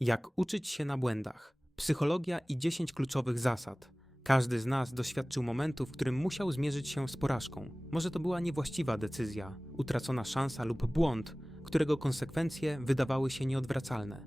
Jak uczyć się na błędach? Psychologia i 10 kluczowych zasad. Każdy z nas doświadczył momentu, w którym musiał zmierzyć się z porażką. Może to była niewłaściwa decyzja, utracona szansa lub błąd, którego konsekwencje wydawały się nieodwracalne.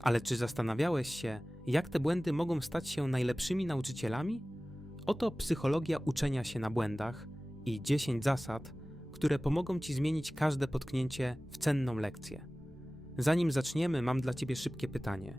Ale czy zastanawiałeś się, jak te błędy mogą stać się najlepszymi nauczycielami? Oto psychologia uczenia się na błędach i 10 zasad, które pomogą ci zmienić każde potknięcie w cenną lekcję. Zanim zaczniemy, mam dla Ciebie szybkie pytanie.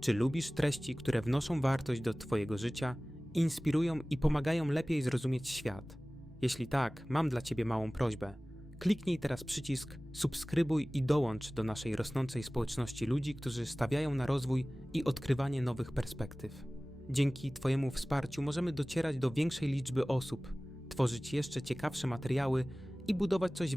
Czy lubisz treści, które wnoszą wartość do Twojego życia, inspirują i pomagają lepiej zrozumieć świat? Jeśli tak, mam dla Ciebie małą prośbę. Kliknij teraz przycisk subskrybuj i dołącz do naszej rosnącej społeczności ludzi, którzy stawiają na rozwój i odkrywanie nowych perspektyw. Dzięki Twojemu wsparciu możemy docierać do większej liczby osób, tworzyć jeszcze ciekawsze materiały i budować coś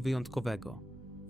wyjątkowego.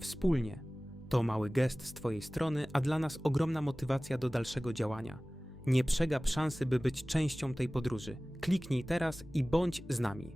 Wspólnie to mały gest z Twojej strony, a dla nas ogromna motywacja do dalszego działania. Nie przegap szansy, by być częścią tej podróży. Kliknij teraz i bądź z nami.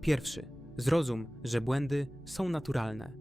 Pierwszy. Zrozum, że błędy są naturalne.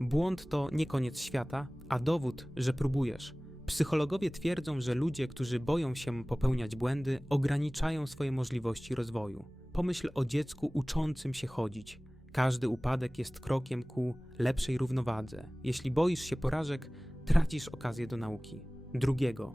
Błąd to nie koniec świata, a dowód, że próbujesz. Psychologowie twierdzą, że ludzie, którzy boją się popełniać błędy, ograniczają swoje możliwości rozwoju. Pomyśl o dziecku uczącym się chodzić. Każdy upadek jest krokiem ku lepszej równowadze. Jeśli boisz się porażek, tracisz okazję do nauki. Drugiego.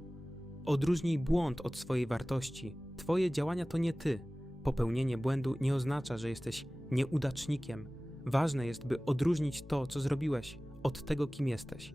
Odróżnij błąd od swojej wartości. Twoje działania to nie ty. Popełnienie błędu nie oznacza, że jesteś nieudacznikiem. Ważne jest, by odróżnić to, co zrobiłeś, od tego, kim jesteś.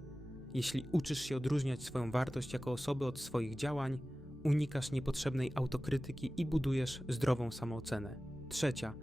Jeśli uczysz się odróżniać swoją wartość jako osoby od swoich działań, unikasz niepotrzebnej autokrytyki i budujesz zdrową samoocenę. Trzecia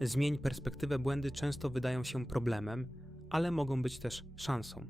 Zmień perspektywę, błędy często wydają się problemem, ale mogą być też szansą.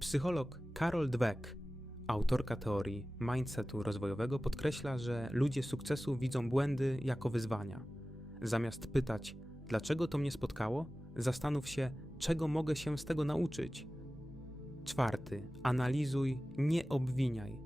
Psycholog Karol Dweck, autorka teorii mindsetu rozwojowego, podkreśla, że ludzie sukcesu widzą błędy jako wyzwania. Zamiast pytać, dlaczego to mnie spotkało, zastanów się, czego mogę się z tego nauczyć. Czwarty, analizuj, nie obwiniaj.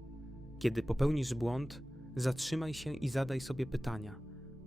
Kiedy popełnisz błąd, zatrzymaj się i zadaj sobie pytania: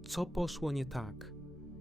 co poszło nie tak?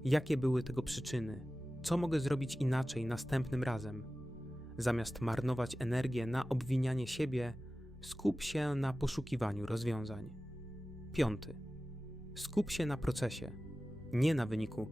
Jakie były tego przyczyny? Co mogę zrobić inaczej następnym razem? Zamiast marnować energię na obwinianie siebie, skup się na poszukiwaniu rozwiązań. Piąty. Skup się na procesie, nie na wyniku.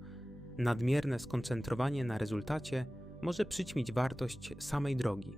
Nadmierne skoncentrowanie na rezultacie może przyćmić wartość samej drogi.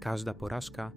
Każda porażka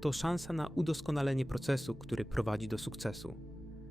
to szansa na udoskonalenie procesu, który prowadzi do sukcesu.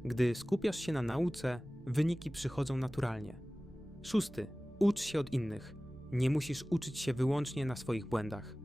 Gdy skupiasz się na nauce, wyniki przychodzą naturalnie. Szósty. Ucz się od innych. Nie musisz uczyć się wyłącznie na swoich błędach.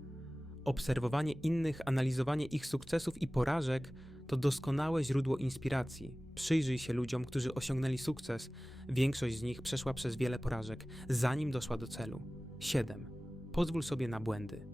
Obserwowanie innych, analizowanie ich sukcesów i porażek to doskonałe źródło inspiracji. Przyjrzyj się ludziom, którzy osiągnęli sukces. Większość z nich przeszła przez wiele porażek, zanim doszła do celu. 7. Pozwól sobie na błędy.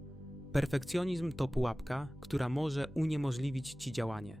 Perfekcjonizm to pułapka, która może uniemożliwić ci działanie.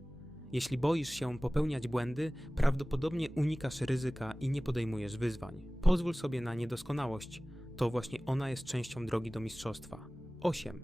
Jeśli boisz się popełniać błędy, prawdopodobnie unikasz ryzyka i nie podejmujesz wyzwań. Pozwól sobie na niedoskonałość, to właśnie ona jest częścią drogi do mistrzostwa. 8.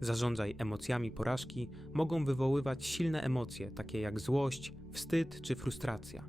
Zarządzaj emocjami porażki, mogą wywoływać silne emocje, takie jak złość, wstyd czy frustracja.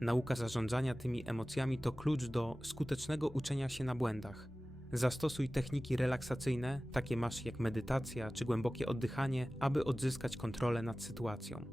Nauka zarządzania tymi emocjami to klucz do skutecznego uczenia się na błędach. Zastosuj techniki relaksacyjne, takie masz jak medytacja czy głębokie oddychanie, aby odzyskać kontrolę nad sytuacją.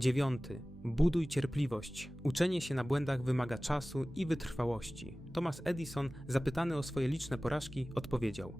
Dziewiąty. Buduj cierpliwość. Uczenie się na błędach wymaga czasu i wytrwałości. Thomas Edison, zapytany o swoje liczne porażki, odpowiedział: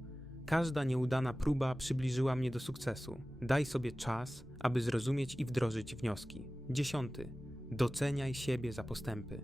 Każda nieudana próba przybliżyła mnie do sukcesu. Daj sobie czas, aby zrozumieć i wdrożyć wnioski. Dziesiąty. Doceniaj siebie za postępy.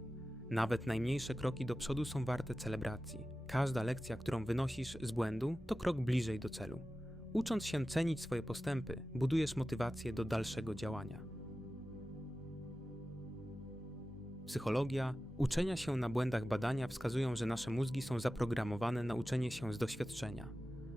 Nawet najmniejsze kroki do przodu są warte celebracji. Każda lekcja, którą wynosisz z błędu, to krok bliżej do celu. Ucząc się cenić swoje postępy, budujesz motywację do dalszego działania. Psychologia, uczenia się na błędach badania wskazują, że nasze mózgi są zaprogramowane na uczenie się z doświadczenia.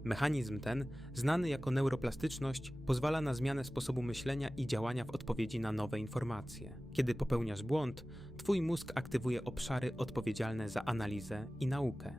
Mechanizm ten, znany jako neuroplastyczność, pozwala na zmianę sposobu myślenia i działania w odpowiedzi na nowe informacje. Kiedy popełniasz błąd, twój mózg aktywuje obszary odpowiedzialne za analizę i naukę.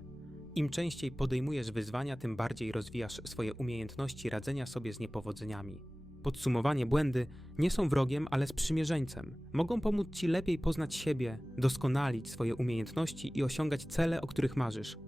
Im częściej podejmujesz wyzwania, tym bardziej rozwijasz swoje umiejętności radzenia sobie z niepowodzeniami. Podsumowanie błędy nie są wrogiem, ale sprzymierzeńcem. Mogą pomóc ci lepiej poznać siebie, doskonalić swoje umiejętności i osiągać cele, o których marzysz.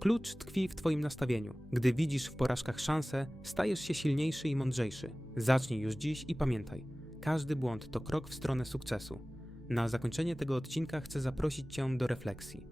Klucz tkwi w Twoim nastawieniu. Gdy widzisz w porażkach szansę, stajesz się silniejszy i mądrzejszy. Zacznij już dziś i pamiętaj: Każdy błąd to krok w stronę sukcesu. Na zakończenie tego odcinka chcę zaprosić Cię do refleksji.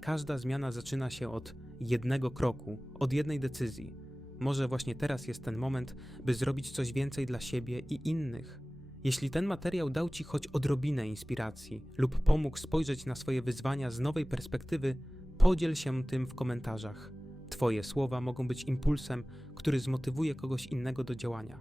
Każda zmiana zaczyna się od jednego kroku, od jednej decyzji. Może właśnie teraz jest ten moment, by zrobić coś więcej dla siebie i innych. Jeśli ten materiał dał Ci choć odrobinę inspiracji lub pomógł spojrzeć na swoje wyzwania z nowej perspektywy, podziel się tym w komentarzach. Twoje słowa mogą być impulsem, który zmotywuje kogoś innego do działania.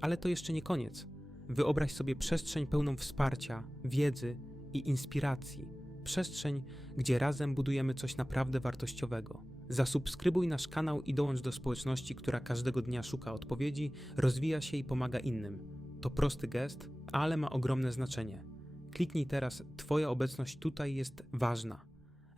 Ale to jeszcze nie koniec. Wyobraź sobie przestrzeń pełną wsparcia, wiedzy i inspiracji. Przestrzeń, gdzie razem budujemy coś naprawdę wartościowego. Zasubskrybuj nasz kanał i dołącz do społeczności, która każdego dnia szuka odpowiedzi, rozwija się i pomaga innym. To prosty gest, ale ma ogromne znaczenie. Kliknij teraz, Twoja obecność tutaj jest ważna.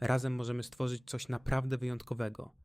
Razem możemy stworzyć coś naprawdę wyjątkowego.